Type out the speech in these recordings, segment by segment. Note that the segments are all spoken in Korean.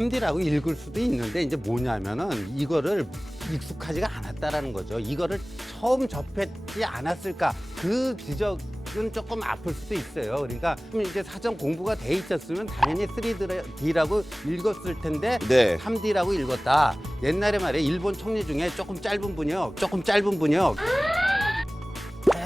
3D라고 읽을 수도 있는데 이제 뭐냐면은 이거를 익숙하지가 않았다라는 거죠. 이거를 처음 접했지 않았을까 그 지적 은 조금 아플 수도 있어요. 그러니까 좀 이제 사전 공부가 돼 있었으면 당연히 3D라고 읽었을 텐데 네. 3D라고 읽었다. 옛날에 말이에요. 일본 총리 중에 조금 짧은 분이요. 조금 짧은 분이요.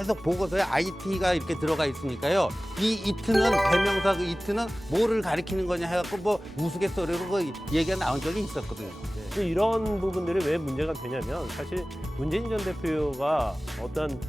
계속 보고서에 IT가 이렇게 들어가 있으니까요. 이 이트는 대명사 그 이트는 뭐를 가리키는 거냐 해갖고 뭐 우스갯소리로 그 얘기가 나온 적이 있었거든요. 네. 근데 이런 부분들이 왜 문제가 되냐면 사실 문재인 전 대표가 어떤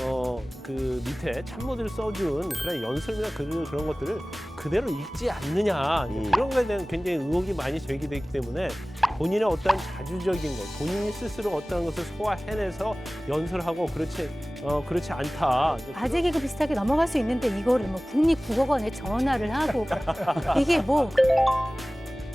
어 그 밑에 참모들 써준 그런 연설이나 그 그런 것들을 그대로 읽지 않느냐 음. 그런 거에 대한 굉장히 의혹이 많이 제기되기 때문에 본인의 어떤 자주적인 것, 본인이 스스로 어떤 것을 소화해내서 연설하고 그렇지 어 그렇지 않다. 아재 개그 비슷하게 넘어갈 수 있는데 이거를 뭐 국립국어관에 전화를 하고 이게 뭐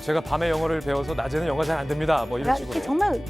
제가 밤에 영어를 배워서 낮에는 영어가 잘안 됩니다. 뭐 이런 나- 식으로. 이게 정말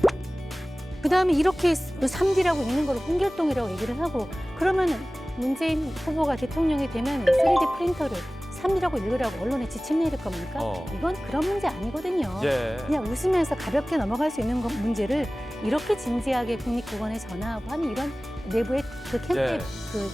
그다음에 이렇게 3D라고 읽는 걸 홍길동이라고 얘기를 하고 그러면은 문재인 후보가 대통령이 되면 3D 프린터를 3D라고 읽으라고 언론에 지침 내릴 겁니까? 어. 이건 그런 문제 아니거든요. 예. 그냥 웃으면서 가볍게 넘어갈 수 있는 거- 문제를 이렇게 진지하게 국립국원에 전화하고 하는 이런 내부의 그 캠페인 예. 그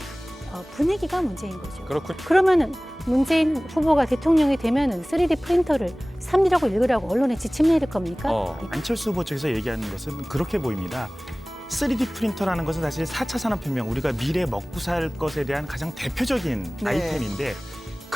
어, 분위기가 문제인 거죠. 그렇군. 그러면은 문재인 후보가 대통령이 되면은 3D 프린터를 3D라고 읽으라고 언론에 지침 내릴 겁니까? 어. 안철수 후보 측에서 얘기하는 것은 그렇게 보입니다. 3D 프린터라는 것은 사실 4차 산업혁명, 우리가 미래 먹고 살 것에 대한 가장 대표적인 네. 아이템인데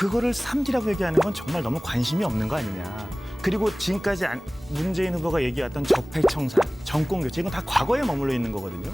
그거를 3D라고 얘기하는 건 정말 너무 관심이 없는 거 아니냐. 그리고 지금까지 안- 문재인 후보가 얘기했던 적폐청산, 정권교체 이건 다 과거에 머물러 있는 거거든요.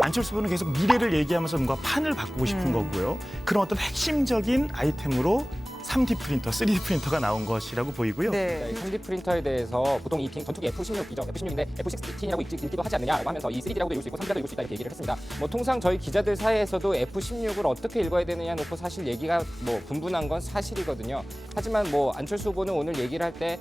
안철수 후보는 계속 미래를 얘기하면서 뭔가 판을 바꾸고 싶은 음. 거고요. 그런 어떤 핵심적인 아이템으로 3D 프린터, 3D 프린터가 나온 것이라고 보이고요. 네. 3D 프린터에 대해서 보통 이 빈 전투기 F16이죠. F16인데 F16이라고 읽기도 하지 않느냐라고 하면서 이 3D라고도 읽을 수 있고 3D라고 읽을 수 있다 이렇게 얘기를 했습니다. 뭐 통상 저희 기자들 사이에서도 F16을 어떻게 읽어야 되느냐 놓고 사실 얘기가 뭐 분분한 건 사실이거든요. 하지만 뭐 안철수 후보는 오늘 얘기를 할 때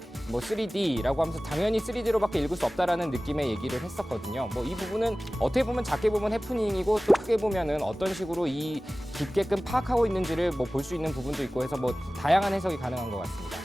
뭐 3D라고 하면서 당연히 3D로밖에 읽을 수 없다라는 느낌의 얘기를 했었거든요. 뭐 이 부분은 어떻게 보면 작게 보면 해프닝이고 또 크게 보면은 어떤 식으로 이 깊게끔 파악하고 있는지를 뭐 볼 수 있는 부분도 있고 해서 뭐 다양한 해석이 가능한 것 같습니다.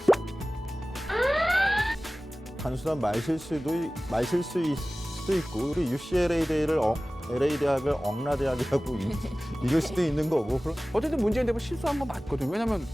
단순한 말실수도 이- 말실수일 수도 있고 우리 UCLA 대를 어, LA 대학을 엉라 대학이라고 이- 이럴 수도 있는 거고 그럼 어쨌든 문재인 대표 실수한 건 맞거든. 왜냐면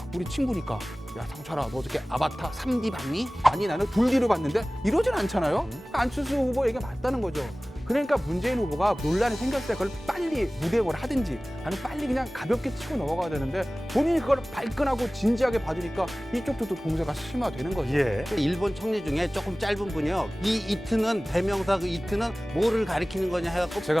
우리 친구니까. 야 상철아 너 어저께 아바타 3D 봤니? 아니 나는 둘디로 봤는데 이러진 않잖아요. 그러니까 안철수 후보 얘기가 맞다는 거죠. 그러니까 문재인 후보가 논란이 생겼을 때 그걸 빨리 무대응을 하든지 아니면 빨리 그냥 가볍게 치고 넘어가야 되는데 본인이 그걸 발끈하고 진지하게 봐주니까 이쪽도 또 공세가 심화되는 거죠. 예. 일본 총리 중에 조금 짧은 분이요. 이 이트는 대명사 그 이트는 뭐를 가리키는 거냐 해갖고 제가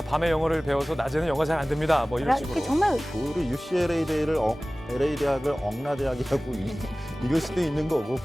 밤에 영어를 배워서 낮에는 영어가 잘안 됩니다. 뭐 이런 라- 식으로. 이게 정말 우리 UCLA 대를 어, LA 대학을 엉라 대학이라고 이- 이럴 수도 있는 거고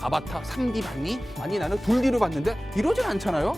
아바타 3D 봤니? 아니 나는 둘디로 봤는데 이러진 않잖아요.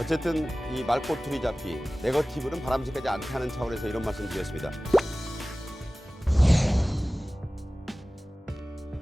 어쨌든 이 말꼬투리 잡기, 네거티브는 바람직하지 않다는 차원에서 이런 말씀 드렸습니다.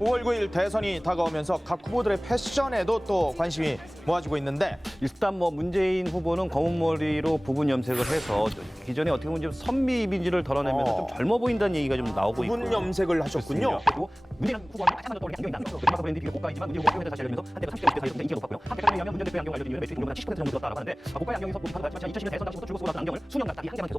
5월 9일 대선이 다가오면서 각 후보들의 패션에도 또 관심이 모아지고 있는데 일단 뭐 문재인 후보는 검은 머리로 부분 염색을 해서 기존에 어떻게 보면 좀 선미 이미지를 덜어내면서 어. 좀 젊어 보인다는 얘기가 좀 나오고 있고 부분 염색을 하셨군요. 그리고 문재인 후보가 마찬가지로 또 안경이 남죠. 그래서 브랜드 비교 고가이지만 문재인 후보 회사 자료면서 한대가 30대 50대 사이로 인기가 높았고요. 한 대표에 의하면 문재인 대표의 안경 알려진 이유는 매출이 공급한 70% 정도 늘었다라고 하는데 아, 고가의 안경에서 보기 하지만 2012년 대선 당시부터 줄곧 쏘았던 안경을 수년간 딱이한 개만 계속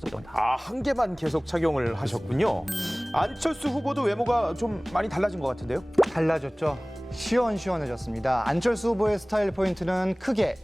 쓰고 있다고 합니다. 아, 한 개만 계속 착용을 하셨군요. 안철수 후보도 외모가 좀 많이 달라진 것 같은데요? 달라졌죠. 시원시원해졌습니다. 안철수 후보의 스타일 포인트는 크게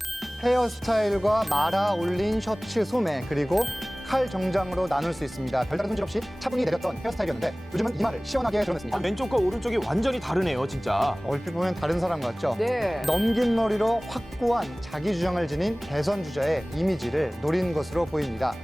헤어스타일과 말아 올린 셔츠 소매 그리고 칼 정장으로 나눌 수 있습니다. 별다른 손질 없이 차분히 내렸던 헤어스타일이었는데 요즘은 이마를 시원하게 드러냈습니다. 아, 왼쪽과 오른쪽이 완전히 다르네요, 진짜. 얼핏 보면 다른 사람 같죠? 네. 넘긴 머리로 확고한 자기 주장을 지닌 대선 주자의 이미지를 노린 것으로 보입니다.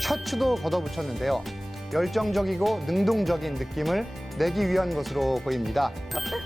셔츠도 걷어붙였는데요. 열정적이고 능동적인 느낌을 내기 위한 것으로 보입니다.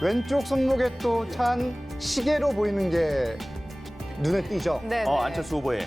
왼쪽 손목에 또 찬 시계로 보이는 게 눈에 띄죠. 네. 어, 네. 안철수 후보의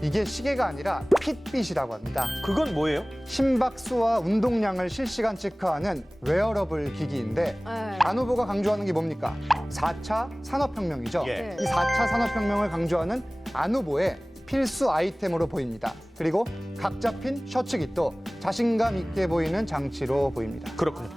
이게 시계가 아니라 핏빛이라고 합니다. 그건 뭐예요? 심박수와 운동량을 실시간 체크하는 웨어러블 기기인데 네. 안 후보가 강조하는 게 뭡니까? 4차 산업혁명이죠. 예. 이 4차 산업혁명을 강조하는 안 후보의 필수 아이템으로 보입니다. 그리고 각 잡힌 셔츠깃도 자신감 있게 보이는 장치로 보입니다. 그렇군요.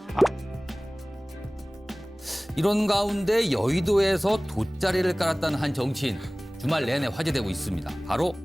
이런 가운데 여의도에서 돗자리를 깔았다는 한 정치인 주말 내내 화제되고 있습니다. 바로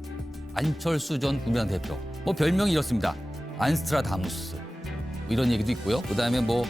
안철수 전 국민의당 대표. 뭐 별명이 이렇습니다. 안스트라다무스 뭐 이런 얘기도 있고요. 그다음에 뭐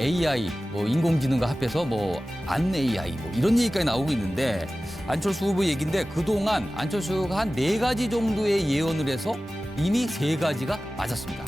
AI 뭐 인공지능과 합해서 뭐 안 AI 뭐 이런 얘기까지 나오고 있는데 안철수 후보 얘기인데 그동안 안철수가 한 네 가지 정도의 예언을 해서 이미 세 가지가 맞았습니다.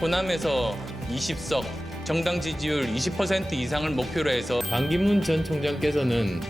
호남에서 20석, 정당 지지율 20% 이상을 목표로 해서 반기문 전 총장께서는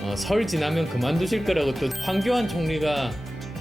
어, 설 지나면 그만두실 거라고 또 황교안 총리가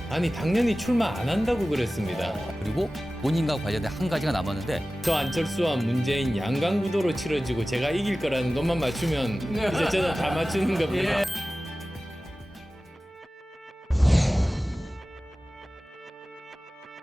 아니 당연히 출마 안 한다고 그랬습니다. 그리고 본인과 관련된 한 가지가 남았는데 저 안철수와 문재인 양강 구도로 치러지고 제가 이길 거라는 것만 맞추면 이제 저는 다 맞추는 겁니다.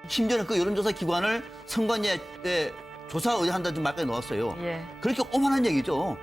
심지어는 그 여론조사 기관을 선관위에 조사 의뢰한다는 말까지 넣었어요. 예. 그렇게 오만한 얘기죠.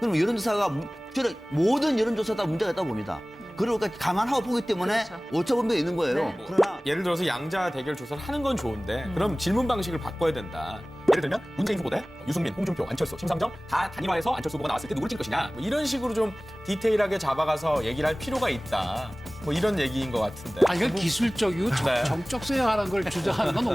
그럼 여론조사가 무- 저는 모든 여론조사 다 문제가 있다고 봅니다. 그러니까 감안하고 보기 때문에 오차 범위가 있는 거예요. 그러나 예를 들어서 양자 대결 조사를 하는 건 좋은데 그럼 질문 방식을 바꿔야 된다. 예를 들면 문재인 후보 대 유승민, 홍준표, 안철수, 심상정 다 단일화해서 안철수 후보가 나왔을 때 누굴 찍을 것이냐. 뭐 이런 식으로 좀 디테일하게 잡아가서 얘기를 할 필요가 있다. 뭐 이런 얘기인 것 같은데. 아, 이건 기술적이고 정- 네. 정적 수행하는 걸 주장하는 건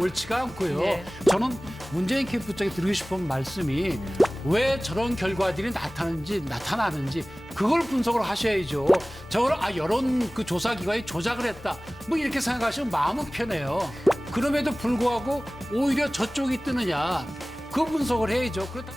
옳지가 않고요. 예. 저는 문재인 캠프 쪽에 드리고 싶은 말씀이 왜 저런 결과들이 나타나는지 나타나는지 그걸 분석을 하셔야죠. 저걸 아 여론 그 조사 기관이 조작을 했다. 뭐 이렇게 생각하시면 마음은 편해요. 그럼에도 불구하고 오히려 저쪽이 뜨느냐 그 분석을 해야죠. 그렇다.